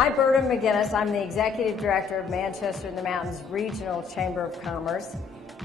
Hi, Berta McGinnis. I'm the Executive Director of Manchester in the Mountains Regional Chamber of Commerce.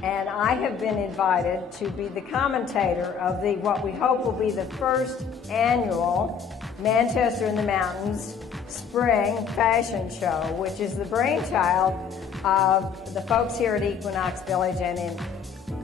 And I have been invited to be the commentator of the what we hope will be the first annual Manchester in the Mountains Spring Fashion Show, which is the brainchild of the folks here at Equinox Village and in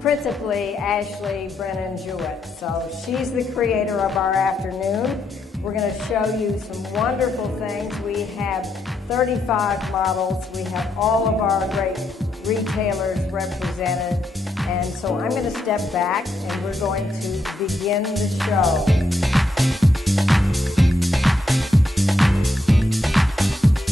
principally Ashley Brennan Jewett. So she's the creator of our afternoon. We're going to show you some wonderful things. We have 35 models. We have all of our great retailers represented. And so I'm going to step back and we're going to begin the show.